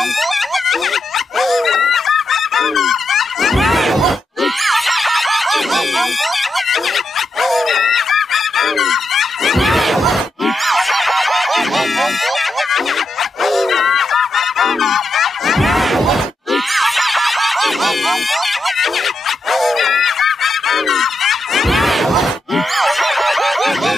Oh,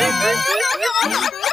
맞아 맞아 맞아